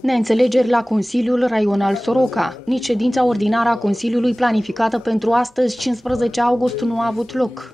Neînțelegeri la Consiliul Raional Soroca. Nici ședința ordinară a Consiliului planificată pentru astăzi, 15 august, nu a avut loc.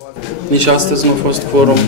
Nici astăzi nu a fost forum,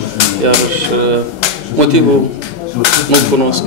iarăși uh, motivul nu cunosc.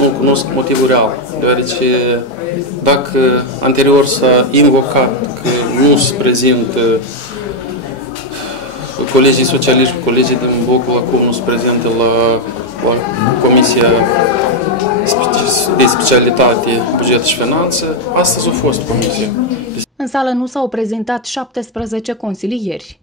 Nu cunosc motivul real, deoarece dacă anterior s-a invocat că nu se prezintă colegii socialiști, colegii din Bocul acum nu se prezintă la, la Comisia de specialitate buget și finanțe, astăzi a fost comisia. În sală nu s-au prezentat 17 consilieri.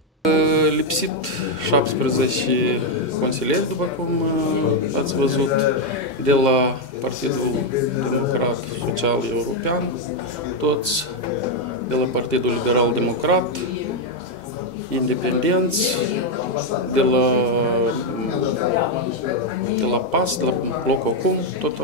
Lipsit 17 consilieri, după cum uh, ați văzut, de la Partidul Democrat Social European, toți de la Partidul Liberal Democrat, independenți, de la, de la PAS, de la Bloc Ocum, tot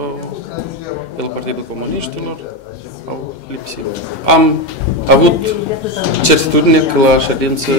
de la Partidul Comuniștilor au lipsit. Am avut certitudine că la ședință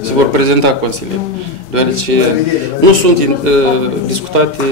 se vor prezenta consilii, deoarece nu sunt uh, discutate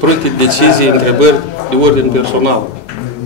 proiecte de decizii, întrebări de ordin personal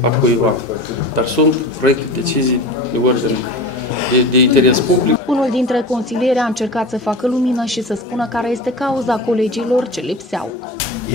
a cuiva, dar sunt proiecte de decizii de ordin de, de interes public. Unul dintre consilieri a încercat să facă lumină și să spună care este cauza colegilor ce lipseau.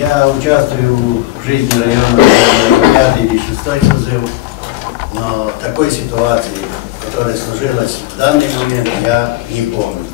Я участвую в жизни района пятый или шестой созыв, но такой ситуации, которая сложилась в данный момент, я не помню.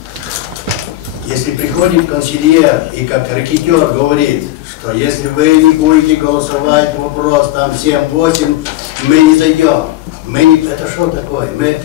Если приходит консильер и как ракетер говорит, что если вы не будете голосовать вопрос там 7-8, мы не зайдем. Мы не... Это что такое? Мы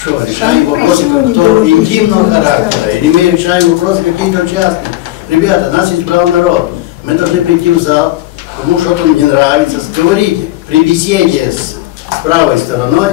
что, решаем вопросы кто интимного характера, или мы решаем вопросы какие-то частные. Ребята, нас избрал народ. Мы должны прийти в зал, кому что-то не нравится, говорите. При беседе с, правой стороной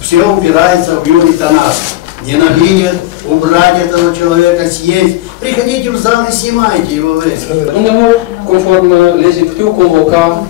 все упирается в Юрий Танас. Ненавидят, убрать этого человека, съесть. Приходите в зал и снимайте его весь. Dumnezeu, conform legii, puteau convoca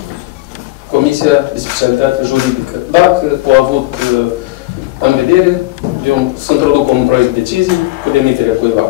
Comisia de Specialitate Juridică. Dacă au avut în vedere, eu să introduc un proiect de decizii cu demiterea cuiva.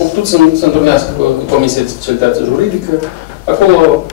Au putut să se întâlnească cu Comisia de Specialitate Juridică, acolo,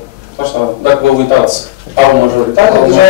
așa, dacă vă uitați, au majoritate deja,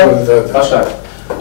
așa.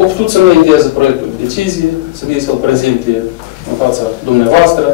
Au putut să înainteze proiectul de decizie, să vie să-l prezinte în fața dumneavoastră,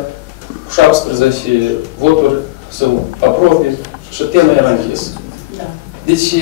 cu 17 voturi, să-l aprobe și tema era închisă. Deci,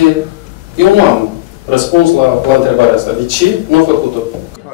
eu nu am răspuns la, la întrebarea asta. De ce nu a făcut-o?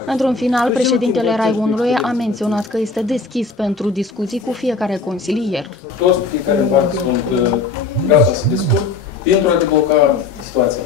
Într-un final, președintele Raiunului a menționat că este deschis pentru discuții cu fiecare consilier. Toți, fiecare în parte, sunt uh, gata să discut pentru a debloca situația.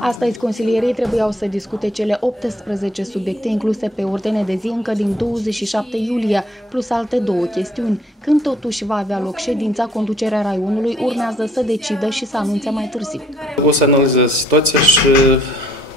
Astăzi, consilierii trebuiau să discute cele 18 subiecte incluse pe ordine de zi încă din 27 iulie, plus alte două chestiuni. Când totuși va avea loc ședința, conducerea Raiunului urmează să decidă și să anunțe mai târziu. O să analizez situația și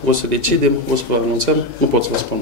o să decidem, o să vă anunțăm, nu pot să vă spun.